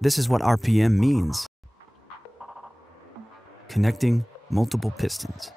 This is what RPM means. Connecting multiple pistons.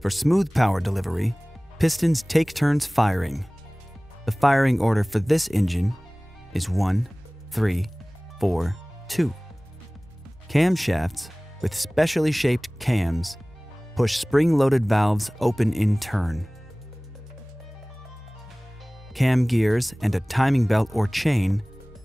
For smooth power delivery, pistons take turns firing. The firing order for this engine is 1, 3, 4, 2. Camshafts with specially shaped cams push spring-loaded valves open in turn. Cam gears and a timing belt or chain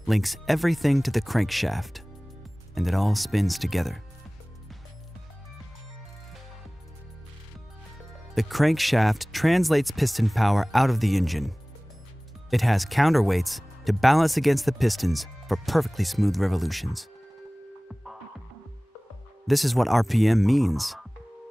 links everything to the crankshaft, and it all spins together. The crankshaft translates piston power out of the engine. It has counterweights to balance against the pistons for perfectly smooth revolutions. This is what RPM means.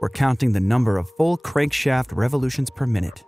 We're counting the number of full crankshaft revolutions per minute.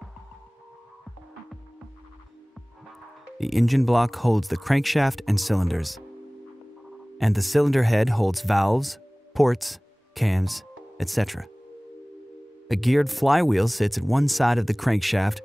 The engine block holds the crankshaft and cylinders. And the cylinder head holds valves, ports, cams, etc. A geared flywheel sits at one side of the crankshaft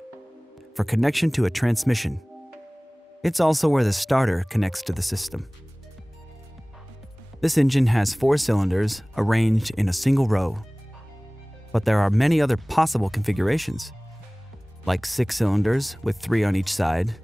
for connection to a transmission. It's also where the starter connects to the system. This engine has four cylinders arranged in a single row, but there are many other possible configurations, like six cylinders with three on each side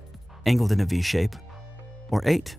angled in a V shape, or 8.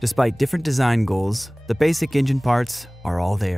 Despite different design goals, the basic engine parts are all there.